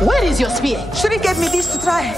Where is your spear? Shuri gave me this to try.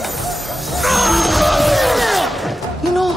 You know,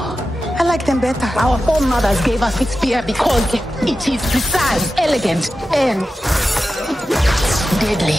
I like them better. Our foremothers gave us this spear because it is precise, elegant, and deadly.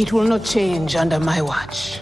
It will not change under my watch.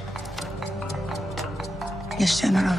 Yes, General.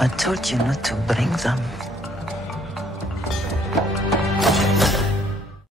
I told you not to bring them.